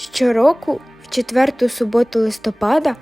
Щороку, в четверту суботу листопада,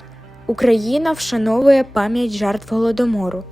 Україна вшановує пам'ять жертв Голодомору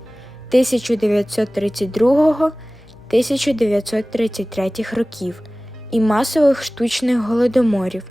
1932-1933 років і масових штучних голодоморів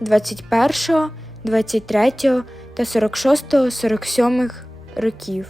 21, 23 та 46-47 років.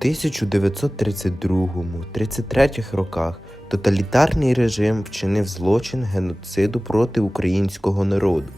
1932-33 роках тоталітарний режим вчинив злочин геноциду проти українського народу.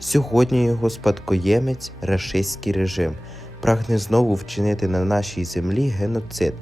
Сьогодні його спадкоємець, рашистський режим, прагне знову вчинити на нашій землі геноцид,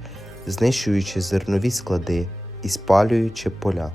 знищуючи зернові склади і спалюючи поля.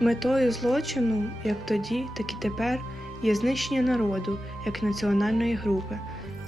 Метою злочину, як тоді, так і тепер, є знищення народу як національної групи.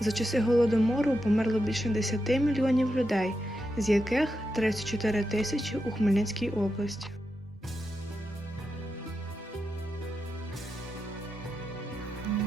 За часи голодомору померло більше 10 мільйонів людей, з яких 34 тисячі у Хмельницькій області.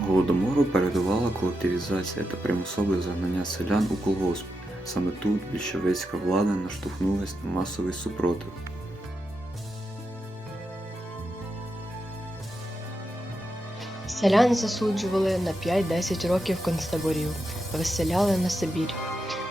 Голодомору передувала колективізація та примусове загнання селян у колгосп. Саме тут більшовицька влада наштовхнулась на масовий супротив. Селян засуджували на 5-10 років концтаборів, виселяли на Сибір.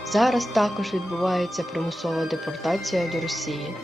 Зараз також відбувається примусова депортація до Росії.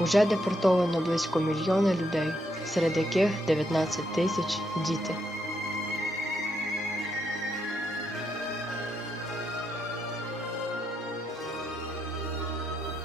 Уже депортовано близько мільйона людей, серед яких 19 тисяч діти.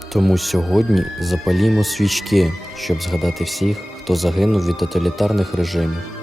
Тому сьогодні запалімо свічки, щоб згадати всіх, хто загинув від тоталітарних режимів.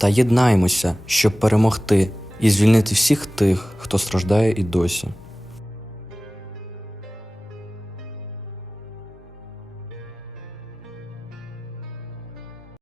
Та єднаємося, щоб перемогти і звільнити всіх тих, хто страждає і досі.